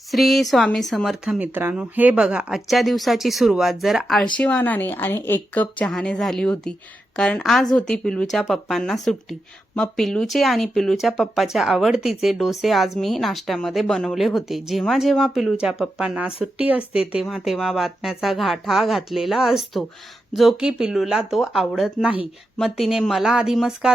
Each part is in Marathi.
श्री स्वामी समर्थ मित्रांनो हे बघा आजच्या दिवसाची सुरुवात जरा आळशीवानाने आणि एक कप चहाने झाली होती कारण आज होती पिल्लूच्या पप्पांना सुट्टी. मग पिल्लूचे आणि पिल्लूच्या पप्पाच्या आवडतीचे डोसे आज मी नाश्त्यामध्ये बनवले होते. जेव्हा जेव्हा पिल्लूच्या पप्पांना सुट्टी असते तेव्हा तेव्हा बातम्याचा घाटा घातलेला असतो जो की पिल्लूला तो आवडत नाही. मग तिने मला आधी मस्का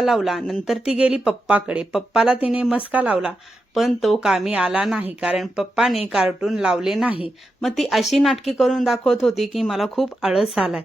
लावला नंतर ती गेली पप्पाकडे. पप्पाला तिने मस्का लावला पण तो कामी आला नाही कारण पप्पाने कार्टून लावले नाही. मग ती अशी नाटकी करून दाखवत होती की मला खूप आळस आलाय.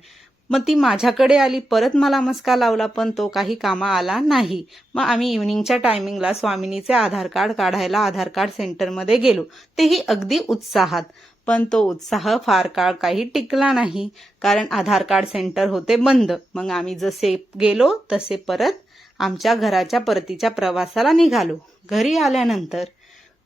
मग ती माझ्याकडे आली परत मला मस्का लावला पण तो काही कामा आला नाही. मग आम्ही इव्हिनिंगच्या टायमिंगला स्वामिनीचे आधार कार्ड काढायला आधार कार्ड सेंटरमध्ये गेलो. तेही अगदी उत्साहात. पण तो उत्साह फार काळ काही टिकला नाही. कारण आधार कार्ड सेंटर होते बंद. मग आम्ही जसे गेलो तसे परत आमच्या घराच्या परतीच्या प्रवासाला निघालो. घरी आल्यानंतर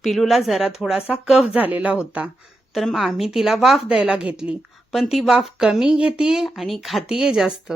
पिलूला जरा थोडासा कफ झालेला होता. तर मग आम्ही तिला वाफ द्यायला घेतली. पण ती वाफ कमी घेतीये आणि खातीये जास्त.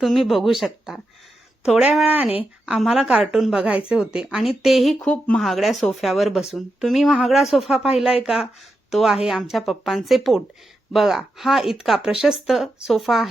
तुम्ही बघू शकता. थोड्या वेळाने आम्हाला कार्टून बघायचे होते आणि तेही खूप महागड्या सोफ्यावर बसून. तुम्ही महागडा सोफा पाहिलाय का? तो आहे आमच्या पप्पांचे पोट. बघा हा इतका प्रशस्त सोफा आहे.